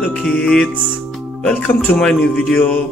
Hello kids, welcome to my new video.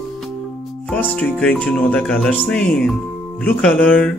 First we're going to know the colors name. Blue color,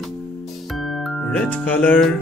red color,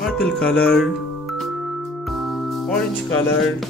purple color, orange color,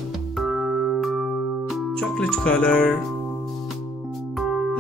chocolate color,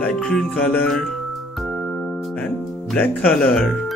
light green color and black color.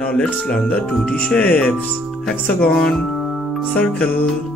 Now let's learn the 2D shapes. Hexagon, circle,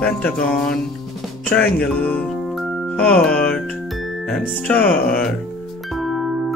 pentagon, triangle, heart and star.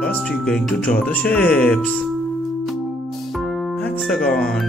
First we're going to draw the shapes. Hexagon.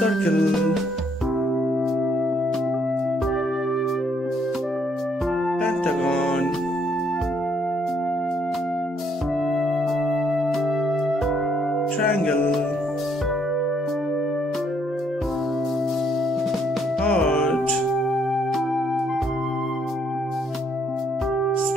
Circle. Pentagon. Triangle.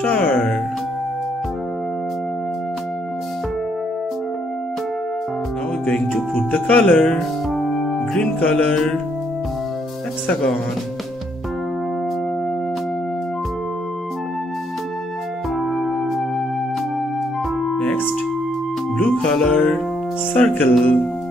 Star. Now we're going to put the color green color hexagon. Next blue color circle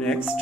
Next,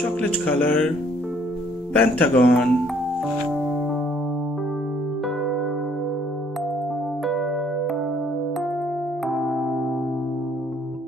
chocolate color, pentagon.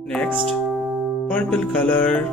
Next, purple color,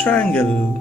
triangle.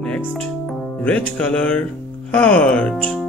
Next, red color, heart.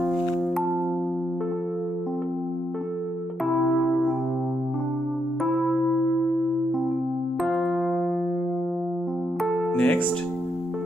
Next,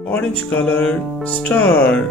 orange color star.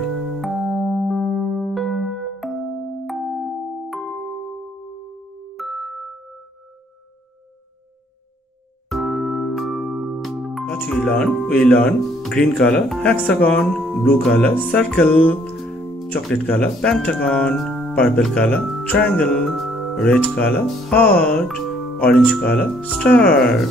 What we learn? We learn green color hexagon, blue color circle, chocolate color pentagon, purple color triangle, red color heart, orange color star.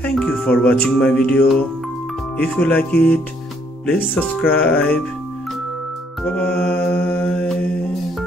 Thank you for watching my video. If you like it, please subscribe. Bye bye.